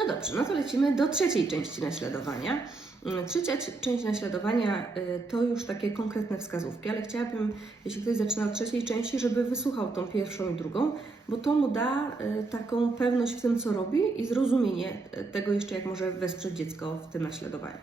No dobrze, no to lecimy do trzeciej części naśladowania. Mm, Trzecia część naśladowania y, to już takie konkretne wskazówki, ale chciałabym, jeśli ktoś zaczyna od trzeciej części, żeby wysłuchał tą pierwszą i drugą, bo to mu da y, taką pewność w tym, co robi i zrozumienie y, tego jeszcze, jak może wesprzeć dziecko w tym naśladowaniu.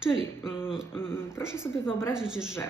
Czyli mm, mm, proszę sobie wyobrazić, że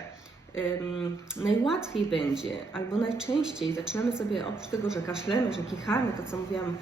najłatwiej będzie, albo najczęściej zaczynamy sobie, oprócz tego, że kaszlemy, że kichamy, to co mówiłam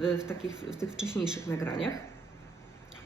w, takich, w tych wcześniejszych nagraniach,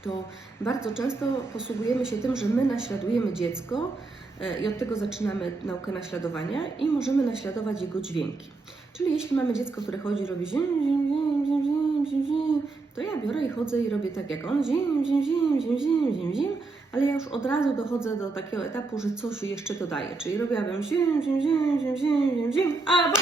to bardzo często posługujemy się tym, że my naśladujemy dziecko e, i od tego zaczynamy naukę naśladowania i możemy naśladować jego dźwięki. Czyli jeśli mamy dziecko, które chodzi i robi zim, zim, zim, zim, zim, zim, zim, to ja biorę i chodzę i robię tak jak on, zim, zim, zim, zim, zim, zim, zim, ale ja już od razu dochodzę do takiego etapu, że coś jeszcze dodaję, czyli robiłabym zim, zim, zim, zim, zim, zim, zim, a bu!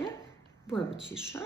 Nie? Byłaby cisza.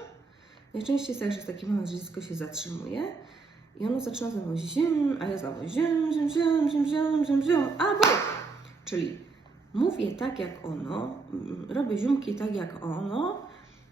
Najczęściej jest tak, że jest taki moment, że dziecko się zatrzymuje i ono zaczyna znowu zim, a ja znowu zim, zim, zim, zim, zim, zim, zim, a bu! Czyli mówię tak jak ono, mm, robię ziumki tak jak ono,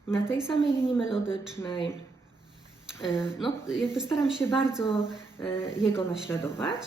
na tej samej linii melodycznej. E, No, jakby staram się bardzo e, jego naśladować,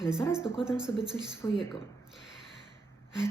ale zaraz dokładam sobie coś swojego.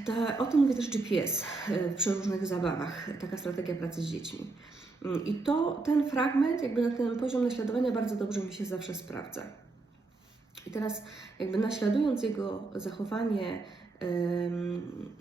Ta, o tym mówi też GPS e, przy różnych zabawach, taka strategia pracy z dziećmi. Mm, I to ten fragment, jakby na ten poziom naśladowania bardzo dobrze mi się zawsze sprawdza. I teraz, jakby naśladując jego zachowanie,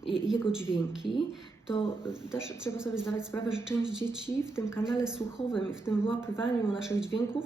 jego dźwięki, to też trzeba sobie zdawać sprawę, że część dzieci w tym kanale słuchowym i w tym wyłapywaniu naszych dźwięków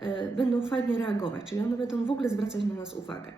e, będą fajnie reagować, czyli one będą w ogóle zwracać na nas uwagę.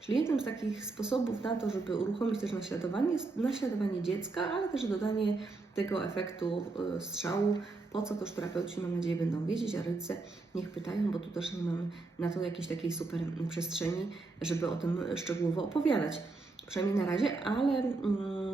Czyli jednym z takich sposobów na to, żeby uruchomić też naśladowanie, jest naśladowanie dziecka, ale też dodanie tego efektu e, strzału. Po co to terapeuci, mam nadzieję, będą wiedzieć, a rodzice niech pytają, bo tu też nie mam na to jakiejś takiej super przestrzeni, żeby o tym szczegółowo opowiadać. Przynajmniej na razie, ale mm,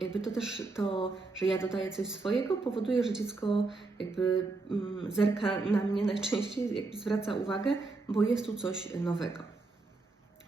jakby to też to, że ja dodaję coś swojego, powoduje, że dziecko jakby mm, zerka na mnie najczęściej, jakby zwraca uwagę, bo jest tu coś nowego.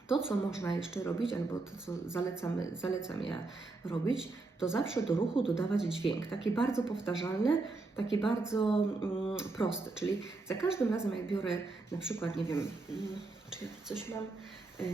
To, co można jeszcze robić, albo to, co zalecamy, zalecam ja robić, to zawsze do ruchu dodawać dźwięk, taki bardzo powtarzalny, taki bardzo mm, prosty. Czyli za każdym razem, jak biorę na przykład, nie wiem, mm, czy ja coś mam,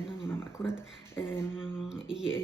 no nie mam akurat,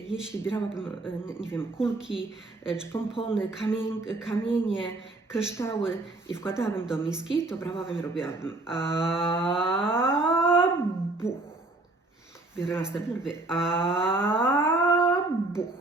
jeśli brałabym, e, nie wiem, kulki, e, czy pompony, kamienie, kryształy i wkładałabym do miski, to brałabym i robiłabym a buch. Biorę następny, robię a buch.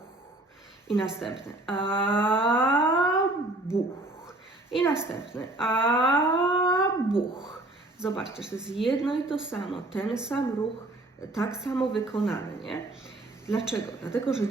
I następny a buch. I następny a buch. Zobaczcie, że to jest jedno i to samo, ten sam ruch, tak samo wykonany, nie? Dlaczego? Dlatego, że,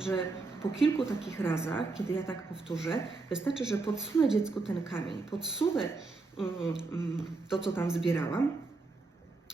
że po kilku takich razach, kiedy ja tak powtórzę, wystarczy, że podsunę dziecku ten kamień, podsunę mm, mm, to, co tam zbierałam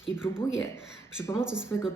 i próbuję przy pomocy swojego y,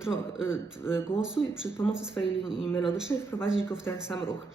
y, głosu i przy pomocy swojej linii melodycznej wprowadzić go w ten sam ruch.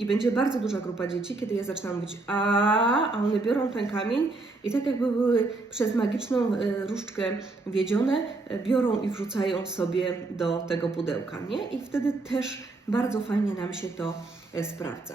I będzie bardzo duża grupa dzieci, kiedy ja zaczynam mówić a, a one biorą ten kamień i tak jakby były przez magiczną e, różdżkę wiedzione, e, biorą i wrzucają sobie do tego pudełka, nie? I wtedy też bardzo fajnie nam się to e, sprawdza.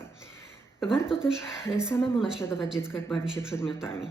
Warto też samemu naśladować dziecko, jak bawi się przedmiotami.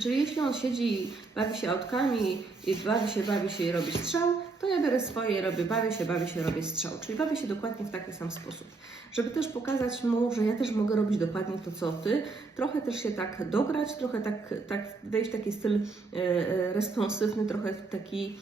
Czyli jeśli on siedzi bawi się autkami i bawi się, bawi się i robi strzał, to ja biorę swoje robię bawi się, bawi się, robię strzał. Czyli bawię się dokładnie w taki sam sposób. Żeby też pokazać mu, że ja też mogę robić dokładnie to, co ty. Trochę też się tak dograć, trochę tak, tak wejść w taki styl e, e, responsywny, trochę taki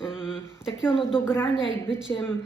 ym, takiego no, dogrania i byciem,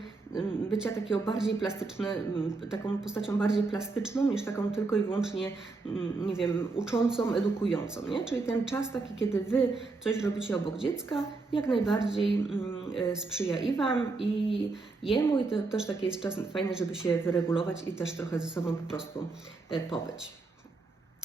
bycia takiego bardziej plastyczny, ym, taką postacią bardziej plastyczną niż taką tylko i wyłącznie, ym, nie wiem, uczącą, edukującą, nie? Czyli ten czas taki, kiedy Wy coś robicie obok dziecka, jak najbardziej sprzyja i Wam, i jemu, i to też taki jest czas fajny, żeby się wyregulować i też trochę ze sobą po prostu pobyć.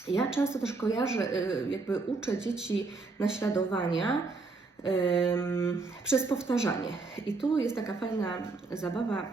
Ja często też kojarzę, jakby uczę dzieci naśladowania przez powtarzanie. I tu jest taka fajna zabawa,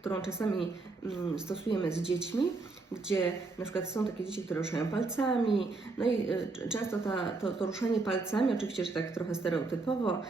którą czasami mm, stosujemy z dziećmi, gdzie na przykład są takie dzieci, które ruszają palcami, no i y, często ta, to, to ruszanie palcami, oczywiście, że tak trochę stereotypowo,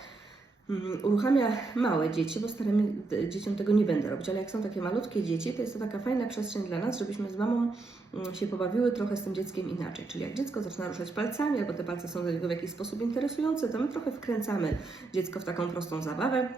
uruchamia małe dzieci, bo starym dzieciom tego nie będę robić, ale jak są takie malutkie dzieci, to jest to taka fajna przestrzeń dla nas, żebyśmy z mamą mm, się pobawiły trochę z tym dzieckiem inaczej. Czyli jak dziecko zaczyna ruszać palcami, albo te palce są dla niego w jakiś sposób interesujące, to my trochę wkręcamy dziecko w taką prostą zabawę.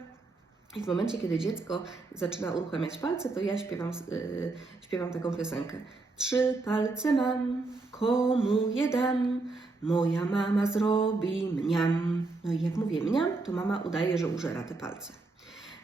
I w momencie, kiedy dziecko zaczyna uruchamiać palce, to ja śpiewam, yy, śpiewam taką piosenkę. Trzy palce mam, komu je dam, moja mama zrobi mniam. No i jak mówię mniam, to mama udaje, że użera te palce.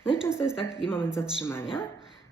No i często jest taki moment zatrzymania,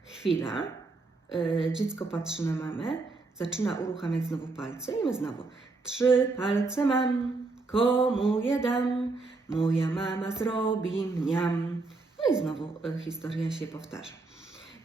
chwila, yy, dziecko patrzy na mamę, zaczyna uruchamiać znowu palce i my znowu. Trzy palce mam, komu je dam, moja mama zrobi mniam. No i znowu e, historia się powtarza.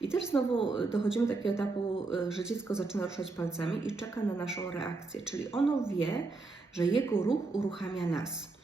I też znowu e, dochodzimy do takiego etapu, e, że dziecko zaczyna ruszać palcami i czeka na naszą reakcję, czyli ono wie, że jego ruch uruchamia nas.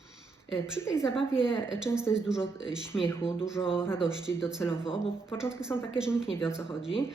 Przy tej zabawie często jest dużo śmiechu, dużo radości docelowo, bo początki są takie, że nikt nie wie o co chodzi,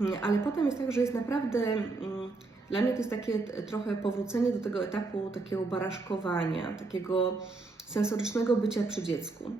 Mm, ale potem jest tak, że jest naprawdę. mm, Dla mnie to jest takie trochę powrócenie do tego etapu takiego baraszkowania, takiego sensorycznego bycia przy dziecku.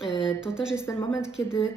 E, to też jest ten moment, kiedy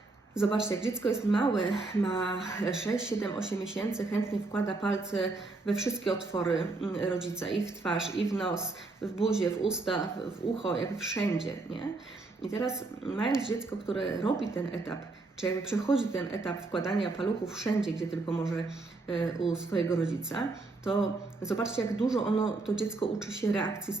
zobaczcie, jak dziecko jest małe, ma 6, 7, 8 miesięcy, chętnie wkłada palce we wszystkie otwory mm, rodzica, i w twarz, i w nos, w buzię, w usta, w ucho, jakby wszędzie, nie? I teraz mając dziecko, które robi ten etap, czy jakby przechodzi ten etap wkładania paluchów wszędzie, gdzie tylko może e, u swojego rodzica, to zobaczcie, jak dużo ono, to dziecko uczy się reakcji z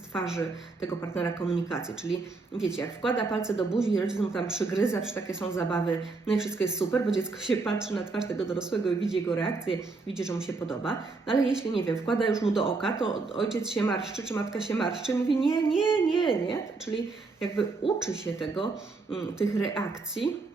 twarzy tego partnera komunikacji. Czyli wiecie, jak wkłada palce do buzi i rodzic mu tam przygryza, czy takie są zabawy, no i wszystko jest super, bo dziecko się patrzy na twarz tego dorosłego i widzi jego reakcję, widzi, że mu się podoba. No ale jeśli, nie wiem, wkłada już mu do oka, to ojciec się marszczy, czy matka się marszczy mówi nie, nie, nie, nie. Czyli jakby uczy się tego, mm, tych reakcji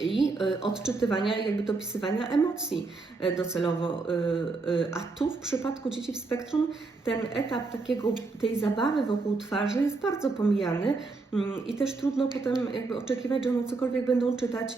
i y, odczytywania, jakby dopisywania emocji y, docelowo. y, A tu w przypadku dzieci w spektrum ten etap takiego, tej zabawy wokół twarzy jest bardzo pomijany mm, i też trudno potem jakby oczekiwać, że one cokolwiek będą czytać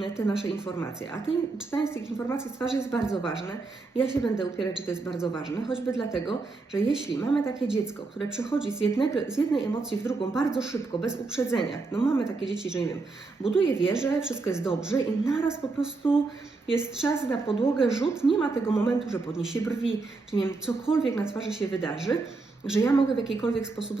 te nasze informacje. A ten, czytanie tych informacji z twarzy jest bardzo ważne. Ja się będę upierać, że to jest bardzo ważne, choćby dlatego, że jeśli mamy takie dziecko, które przechodzi z, jednego, z jednej emocji w drugą bardzo szybko, bez uprzedzenia, no mamy takie dzieci, że nie wiem, buduje wieżę, wszystko jest dobrze i naraz po prostu jest czas na podłogę, rzut, nie ma tego momentu, że podniesie brwi, czy nie wiem, cokolwiek na twarzy się wydarzy, że ja mogę w jakikolwiek sposób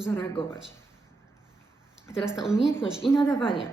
zareagować. Teraz ta umiejętność i nadawania,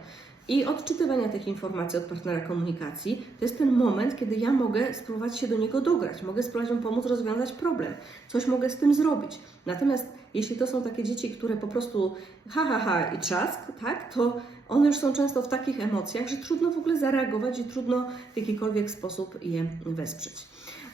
i odczytywania tych informacji od partnera komunikacji, to jest ten moment, kiedy ja mogę spróbować się do niego dograć, mogę spróbować mu pomóc rozwiązać problem, coś mogę z tym zrobić. Natomiast jeśli to są takie dzieci, które po prostu ha, ha, ha i trzask, tak, to one już są często w takich emocjach, że trudno w ogóle zareagować i trudno w jakikolwiek sposób je wesprzeć.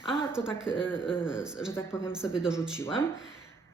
A to tak, y, y, że tak powiem, sobie dorzuciłam.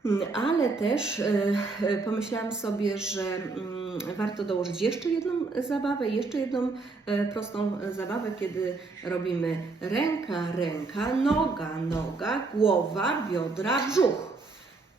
Mm, Ale też e, e, pomyślałam sobie, że mm, warto dołożyć jeszcze jedną zabawę, jeszcze jedną e, prostą zabawę, kiedy robimy ręka, ręka, noga, noga, głowa, biodra, brzuch.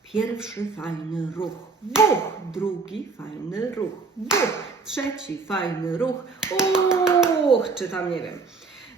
Pierwszy fajny ruch, buch, drugi fajny ruch, buch, trzeci fajny ruch, uch, czy tam nie wiem,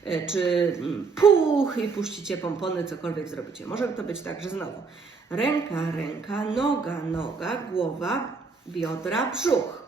e, czy mm, puch i puścicie pompony, cokolwiek zrobicie. Może to być tak, że znowu ręka, ręka, noga, noga, głowa, biodra, brzuch.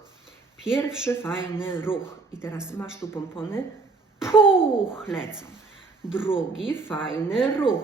Pierwszy fajny ruch. I teraz masz tu pompony, puch, lecą. Drugi fajny ruch,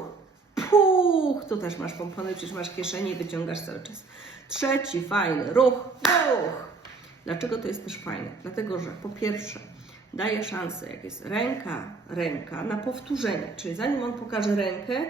puch, tu też masz pompony, przecież masz kieszenie i wyciągasz cały czas. Trzeci fajny ruch, puch. Dlaczego to jest też fajne? Dlatego, że po pierwsze daje szansę, jak jest ręka, ręka, na powtórzenie. Czyli zanim on pokaże rękę,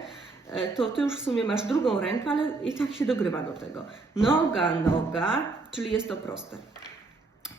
e, to ty już w sumie masz drugą rękę, ale i tak się dogrywa do tego. Noga, noga, czyli jest to proste.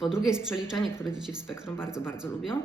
Po drugie jest przeliczanie, które dzieci w spektrum bardzo, bardzo lubią.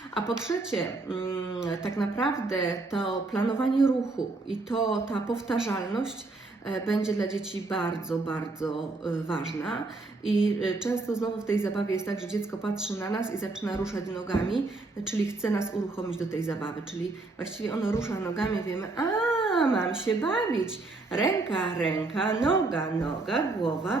A po trzecie, mm, tak naprawdę to planowanie ruchu i to ta powtarzalność e, będzie dla dzieci bardzo, bardzo e, ważna. I e, często znowu w tej zabawie jest tak, że dziecko patrzy na nas i zaczyna ruszać nogami, czyli chce nas uruchomić do tej zabawy. Czyli właściwie ono rusza nogami, wiemy, a mam się bawić. Ręka, ręka, noga, noga, głowa,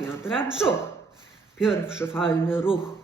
biodra, brzuch. Pierwszy fajny ruch,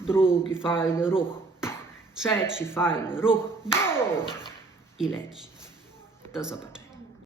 drugi fajny ruch, trzeci fajny ruch, buch i leci. Do zobaczenia.